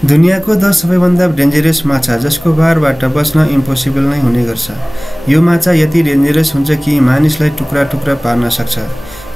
दुनियाँको दस सबैभन्दा डेन्जरस माछा जसको बारबाट बच्न इम्पोसिबल नै हुने गर्छ। यो माछा यति डेन्जरस हुन्छ कि मानिसलाई टुक्रा टुक्रा पार्न सक्छ।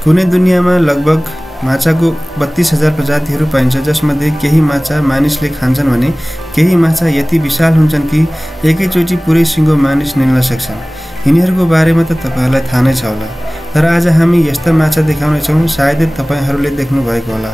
कुनै दुनियाँमा लगभग माछाको बत्तिस हजार प्रजातिहरू पाइन्छ जसमध्ये केही माछा मानिसले खान्छन् भने केही माछा यति विशाल हुन्छन् कि एकैचोटि पुरै सिङ्गो मानिस निल्न सक्छन्। यिनीहरूको बारेमा त तपाईँहरूलाई थाहा नै छ होला। तर आज हामी यस्ता माछा देखाउनेछौँ। सायदै तपाईँहरूले देख्नुभएको होला।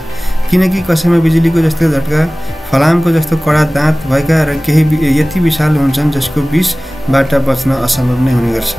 किनकि कसैमा बिजुलीको जस्तो झट्का फलामको जस्तो कडा दाँत भएका र केही यति विशाल हुन्छन् जसको विषबाट बच्न असम्भव नै हुने गर्छ।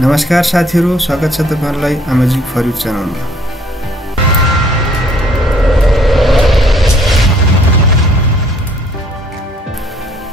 नमस्कार साथीहरू स्वागत छ तपाईँहरूलाई आमाजिक फर च्यानलमा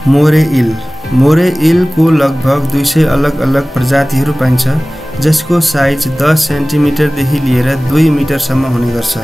मोरे इल। मोरे इलको लगभग दुई सय अलग अलग प्रजातिहरू पाइन्छ। जसको साइज दस सेन्टिमिटरदेखि लिएर दुई मिटरसम्म हुने गर्छ।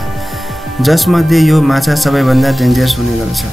जसमध्ये यो माछा सबैभन्दा डेन्जरस हुने गर्छ।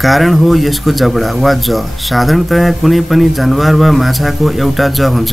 कारण हो यसको जबडा वा ज। साधारणतया कुनै पनि जनावर वा माछाको एउटा ज हुन्छ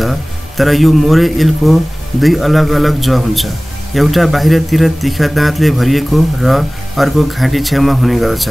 तर यो मोरे इलको दुई अलग अलग ज हुन्छ। एउटा बाहिरतिर तिखा दाँतले भरिएको र अर्को घाँटी छेउमा हुने गर्छ।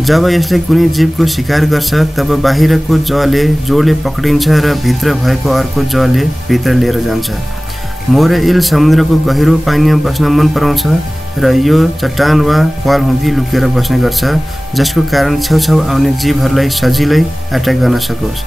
जब यसले कुनै जीवको शिकार गर्छ तब बाहिरको जले जोडले पक्रिन्छ र भित्र भएको अर्को जले भित्र लिएर जान्छ। मोरे इल समुद्रको गहिरो पानीमा बस्न मन पराउँछ र यो चट्टान वा पाल हुँदी लुकेर बस्ने गर्छ जसको कारण छेउछाउ आउने जीवहरूलाई सजिलै एट्याक गर्न सकोस्।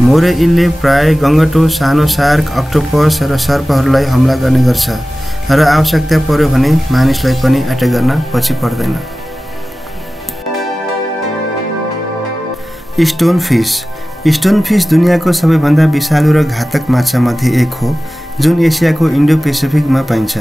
मोरे इलले प्राय गङ्गटो सानो सार्क अक्टोपस र सर्पहरूलाई हमला गर्ने गर्छ र आवश्यकता पर्यो भने मानिसलाई पनि एट्याक गर्न पछि पर्दैन। स्टोन फिस स्टोन फिस दुनियाँको सबैभन्दा विषालु र घातक माछामध्ये एक हो जुन एसियाको इन्डो पेसिफिकमा पाइन्छ।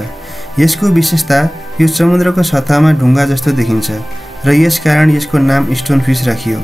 यसको विशेषता यो समुद्रको सतहमा ढुङ्गा जस्तो देखिन्छ र यसकारण यसको नाम स्टोन फिस राखियो।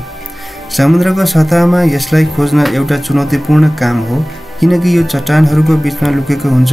समुद्रको सतहमा यसलाई खोज्न एउटा चुनौतीपूर्ण काम हो किनकि यो चट्टानहरूको बिचमा लुकेको हुन्छ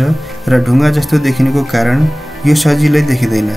र ढुङ्गा जस्तो देखिनुको कारण यो सजिलै देखिँदैन।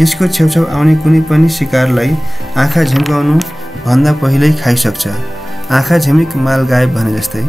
यसको छेउछाउ आउने कुनै पनि शिकारलाई आँखा झिम्काउनु भन्दा पहिल्यै खाइसक्छ। आँखा झिमिक माल गायब भने जस्तै।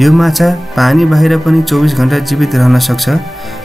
यो माछा पानी बाहिर पनि चौबिस घन्टा जीवित रहन सक्छ।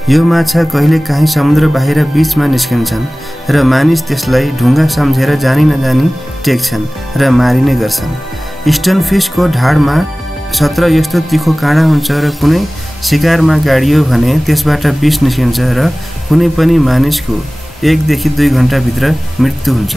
यो माछा कहिले काहीँ समुद्र बाहिर बिचमा निस्किन्छन् र मानिस त्यसलाई ढुङ्गा सम्झेर जानी नजानी टेक्छन् र मारिने गर्छन्। स्टोन फिसको ढाडमा सत्र यस्तो तिखो काँडा हुन्छ र कुनै शिकारमा गाडियो भने त्यसबाट विष निस्किन्छ र कुनै पनि मानिसको एकदेखि दुई घन्टाभित्र मृत्यु हुन्छ।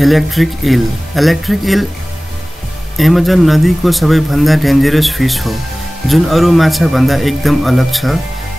Electric eel electric eel Amazon नदीको सबैभन्दा डेन्जरस फिस हो जुन अरू माछाभन्दा एकदम अलग छ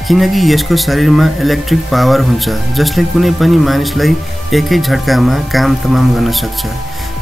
किनकि यसको शरीरमा इलेक्ट्रिक पावर हुन्छ जसले कुनै पनि मानिसलाई एकै झट्कामा काम तमाम गर्न सक्छ।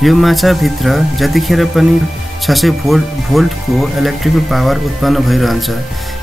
यो माछाभित्र जतिखेर पनि छ सय भोल्ट भोल्टको इलेक्ट्रिकल पावर उत्पन्न भइरहन्छ।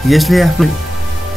यसले आफ्नो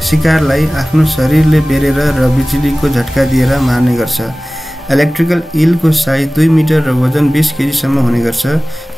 शिकारलाई आफ्नो शरीरले बेरेर र बिजुलीको झट्का दिएर मार्ने गर्छ। इलेक्ट्रिकल इलको साइज दुई मिटर र वजन बिस केजीसम्म हुने गर्छ।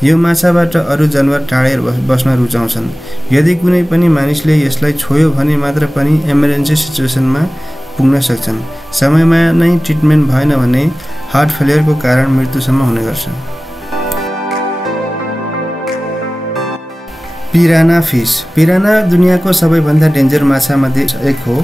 यो माछाबाट अरू जनावर टाढै बस्न रुचाउँछन्। यदि कुनै पनि मानिसले यसलाई छोयो भने मात्र पनि इमर्जेन्सी सिचुएसनमा पुग्न सक्छन्। समयमा नै ट्रिटमेन्ट भएन भने हार्ट फेलियरको कारण मृत्युसम्म हुने गर्छ। पिराना फिस पिराना दुनियाँको सबैभन्दा डेन्जर माछामध्ये एक हो।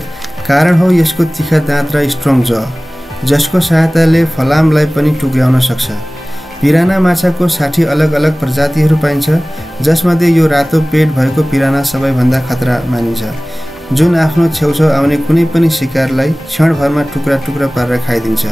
कारण हो यसको तिखा दाँत र स्ट्रङ ज। जसको सहायताले फलामलाई पनि टुक्र्याउन सक्छ। पिराना माछाको साठी अलग अलग प्रजातिहरू पाइन्छ जसमध्ये यो रातो पेट भएको पिराना सबैभन्दा खतरा मानिन्छ। जुन आफ्नो छेउछाउ आउने कुनै पनि शिकारलाई क्षणभरमा टुक्रा टुक्रा पारेर खाइदिन्छ।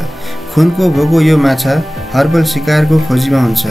खुनको भोगो यो माछा हर्बल शिकारको खोजीमा हुन्छ।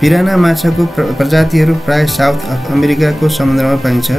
पिराना माछाको प्रजातिहरू प्राय साउथ अमेरिकाको समुद्रमा पाइन्छ।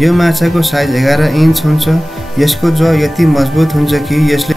यो माछाको साइज एघार इन्च हुन्छ। यसको ज यति मजबुत हुन्छ कि यसले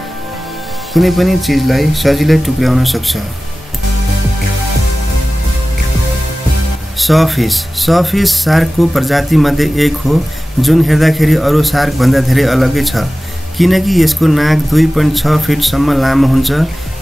कुनै पनि चिजलाई सजिलै टुक्र्याउन सक्छ। सफिस। सफिस सार्कको प्रजातिमध्ये एक हो जुन हेर्दाखेरि अरू सार्कभन्दा धेरै अलगै छ। किनकि यसको नाक दुई पोइन्ट छ फिटसम्म लामो हुन्छ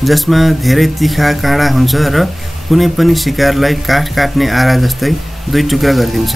जसमा धेरै तिखा काँडा हुन्छ र कुनै पनि शिकारलाई काठ काट्ने आरा जस्तै दुई टुक्रा गरिदिन्छ।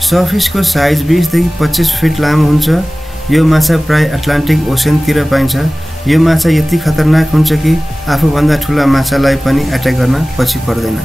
सफिसको साइज बिसदेखि पच्चिस फिट लामो हुन्छ। यो माछा प्राय एटलान्टिक ओसेनतिर पाइन्छ। यो माछा यति खतरनाक हुन्छ कि आफूभन्दा ठुला माछालाई पनि एट्याक गर्न पछि पर्दैन।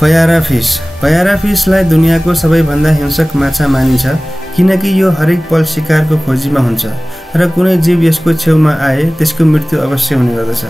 पयारा फिस। पयारा फिसलाई दुनियाँको सबैभन्दा हिंसक माछा मानिन्छ किनकि यो हरेक पल शिकारको खोजीमा हुन्छ। र कुनै जीव यसको छेउमा आए त्यसको मृत्यु अवश्य हुने गर्दछ।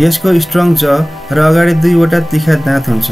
यसको स्ट्रङ ज र अगाडि दुईवटा तिखा दाँत हुन्छ।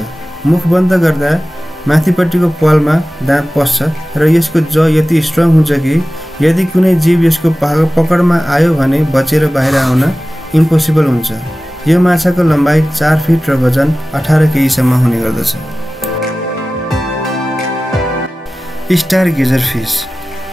मुख बन्द गर्दा माथिपट्टिको पलमा दाँत पस्छ र यसको ज यति स्ट्रङ हुन्छ कि यदि कुनै जीव यसको पकडमा आयो भने बचेर बाहिर आउन इम्पोसिबल हुन्छ। यो माछाको लम्बाइ चार फिट र वजन अठार केजीसम्म हुने गर्दछ। Stargazer fish.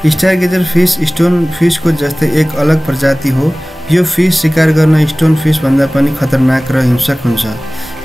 Stargazer fish stone फिसको जस्तै एक अलग प्रजाति हो। यो फिस शिकार गर्न स्टोन फिसभन्दा पनि खतरनाक र हिंसक हुन्छ।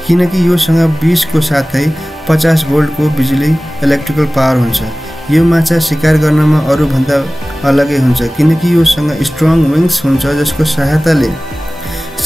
किनकि योसँग बिसको साथै पचास भोल्टको बिजुली इलेक्ट्रिकल पावर हुन्छ। यो माछा शिकार गर्नमा अरूभन्दा अलगै हुन्छ किनकि योसँग स्ट्रङ विङ्स हुन्छ जसको सहायताले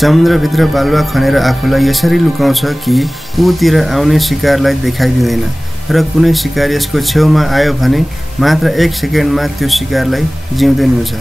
समुद्रभित्र बालुवा खनेर आफूलाई यसरी लुकाउँछ कि ऊतिर आउने शिकारलाई देखाइदिँदैन। र कुनै शिकार यसको छेउमा आयो भने मात्र एक सेकेन्डमा त्यो शिकारलाई जिउँदै मिल्छ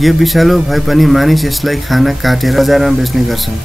यो विषालु भए पनि मानिस यसलाई खाना काटेर बजारमा बेच्ने गर्छन्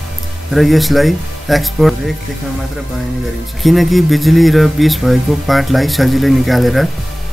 र यसलाई एक्सपोर्ट रेख देख्न मात्र बनाइने गरिन्छ। किनकि बिजुली र विष भएको पार्टलाई सजिलै निकालेर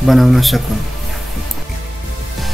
बनाउन सकुन्।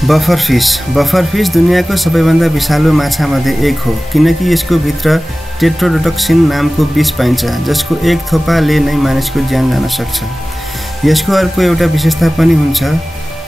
बफर फिस बफर फिस दुनियाँको सबैभन्दा विषालु माछामध्ये एक हो किनकि यसको भित्र टेट्रोडोटक्सिन नामको विष पाइन्छ जसको एक थोपाले नै मानिसको ज्यान जान सक्छ। यसको अर्को एउटा विशेषता पनि हुन्छ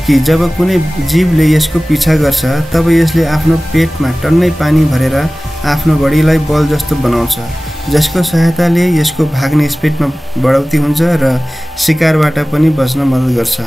कि जब कुनै जीवले यसको पिछा गर्छ तब यसले आफ्नो पेटमा टन्नै पानी भरेर आफ्नो बडीलाई बल जस्तो बनाउँछ जसको सहायताले यसको भाग्ने स्पिडमा बढौती हुन्छ र शिकारबाट पनि बच्न मद्दत गर्छ।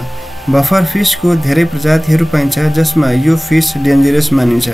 बफर फिसको धेरै प्रजातिहरू पाइन्छ जसमा यो फिस डेन्जरस मानिन्छ।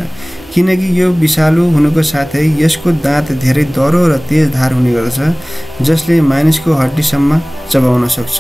किनकि यो विषालु हुनुको साथै यसको दाँत धेरै दह्रो र तेज धार हुने गर्दछ जसले मानिसको हड्डीसम्म चबाउन सक्छ।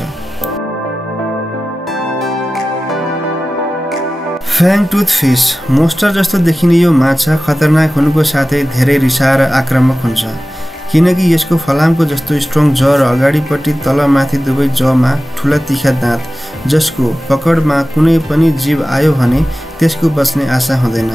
फ्याङ टुथ फिस मोस्टर जस्तो देखिने यो माछा खतरनाक हुनुको साथै धेरै रिसा र आक्रामक हुन्छ। किनकि यसको फलामको जस्तो स्ट्रङ ज र अगाडिपट्टि तलमाथि दुवै जमा ठुला तिखा दाँत जसको पकडमा कुनै पनि जीव आयो भने त्यसको बस्ने आशा हुँदैन।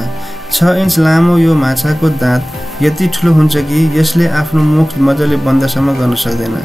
छ इन्च लामो यो माछाको दाँत यति ठुलो हुन्छ कि यसले आफ्नो मुख मजाले बन्दसम्म गर्न सक्दैन।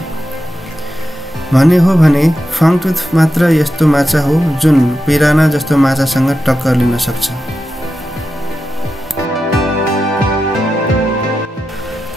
भन्ने हो भने फङटुथ मात्र यस्तो माछा हो जुन पिराना जस्तो माछासँग टक्कर लिन सक्छ।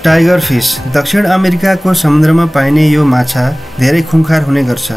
टाइगर फिस दक्षिण अमेरिकाको समुद्रमा पाइने यो माछा धेरै खुङखार हुने गर्छ।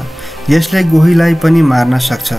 यसले गोहीलाई पनि मार्न सक्छ।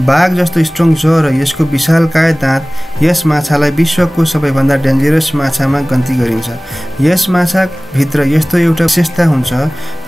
बाघ जस्तो स्ट्रङ छ र यसको विशालकाय दाँत यस माछालाई विश्वको सबैभन्दा डेन्जरस माछामा गन्ती गरिन्छ। यस माछाभित्र यस्तो एउटा विशेषता हुन्छ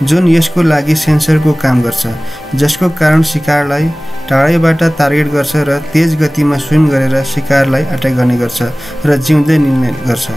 जुन यसको लागि सेन्सरको काम गर्छ जसको कारण शिकारलाई टाढैबाट टार्गेट गर्छ र तेज गतिमा स्विम गरेर शिकारलाई अट्याक गर्ने गर्छ र जिउँदै निल्ने गर्छ।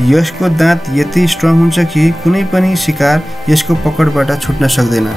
यसको दाँत यति स्ट्रङ हुन्छ कि कुनै पनि शिकार यसको पकडबाट छुट्न सक्दैन।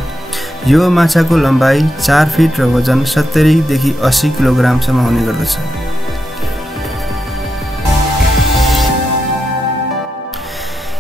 यो माछाको लम्बाइ चार फिट र वजन सत्तरीदेखि अस्सी किलोग्रामसम्म हुने गर्दछ।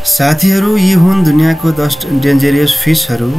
साथीहरू यी हुन् दुनियाँको दस डेन्जरियस फिसहरू।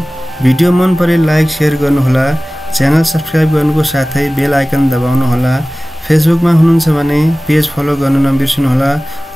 भिडियो मन परे लाइक सेयर गर्नुहोला। च्यानल सब्सक्राइब गर्नुको साथै बेल आइकन दबाउनुहोला। फेसबुकमा हुनुहुन्छ भने पेज फलो गर्नु नबिर्सनुहोला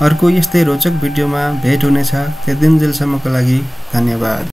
अर्को यस्तै रोचक भिडियोमा भेट हुनेछ। त्यो दिनजेलसम्मको लागि धन्यवाद।